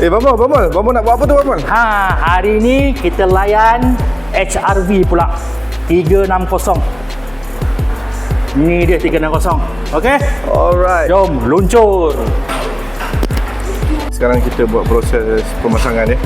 Eh, Bambang, Bambang. Bambang nak buat apa tu, Bambang? Ha, hari ni kita layan HRV pula. 360. Ni dia 360. Okey? Alright. Jom luncur. Sekarang kita buat proses pemasangan ya.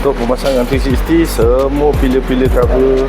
Untuk pemasangan 360 semua pilih-pilih cover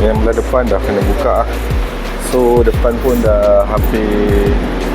yang belah depan dah kena buka lah. So depan pun dah hampir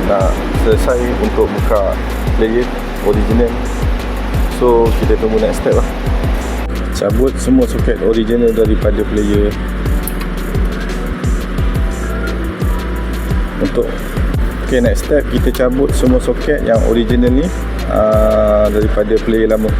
nak selesai untuk buka player original. So kita tunggu next step lah. Cabut semua soket original daripada player untuk okay, next step kita cabut semua soket yang original ni uh, daripada player lama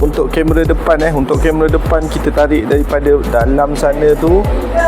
untuk kamera depan eh. Untuk kamera depan kita tarik daripada dalam sana tu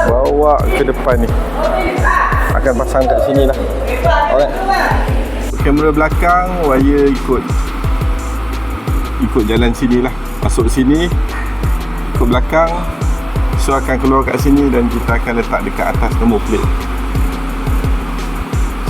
bawa ke depan ni. Akan pasang kat sini lah. Alright. Kamera belakang wire ikut. Ikut jalan sini lah. Masuk sini ke belakang. So akan keluar kat sini dan kita akan letak dekat atas nombor plate.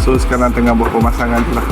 So sekarang tengah buat pemasangan tu lah.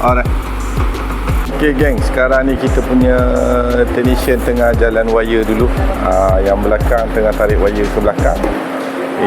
Alright Okay geng, sekarang ni kita punya technician tengah jalan wire dulu. Uh, Yang belakang tengah tarik wire ke belakang.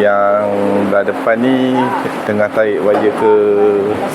Yang belah depan ni tengah tarik wire ke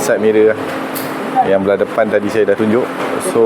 side mirror lah. Yang belah depan tadi saya dah tunjuk. So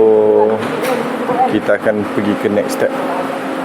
kita akan pergi ke next step.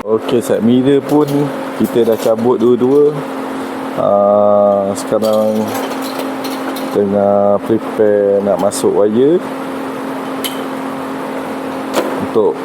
Okay, side mirror pun kita dah cabut dua-dua. Uh, Sekarang tengah prepare nak masuk wire untuk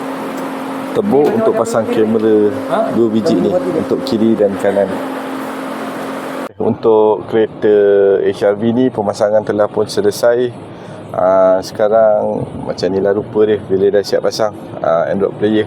tebuk untuk pasang kamera dua biji ni untuk kiri dan kanan. Untuk kereta HRV ni pemasangan telah pun selesai. Uh, sekarang macam ni lah rupa dia bila dah siap pasang uh, Android player.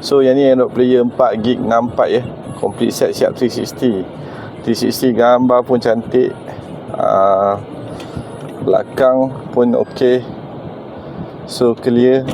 So yang ni Android player 4 gig 64 ya complete set siap 360 360 gambar pun cantik. Uh, belakang pun okey. So clear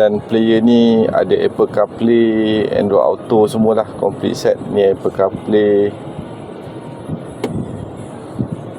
dan player ni ada Apple CarPlay, Android Auto semualah complete set. Ni Apple CarPlay.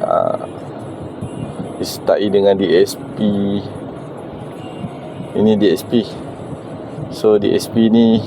Uh, disertai dengan DSP ini DSP so DSP ni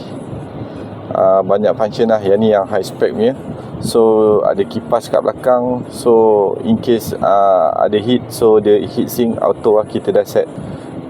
uh, banyak function lah. Yang ni yang high spec punya. So ada kipas kat belakang. So in case uh, ada heat so the heat sink auto lah. Kita dah set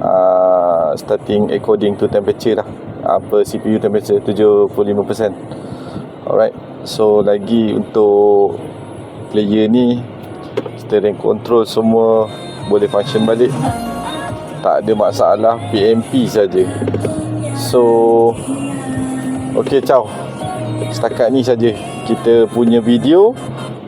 uh, starting according to temperature lah. Apa CPU temperature 75% alright so lagi untuk player ni steering control semua boleh function balik. Tak ada masalah PMP saja. So ok ciao. Setakat ni saja kita punya video.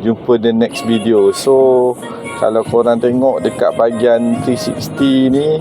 Jumpa the next video. So kalau korang tengok dekat bahagian 360 ni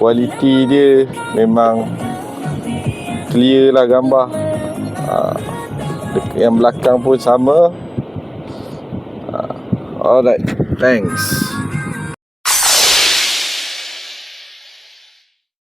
kualiti dia memang clear lah gambar. Ha, yang belakang pun sama. Ha, alright thanks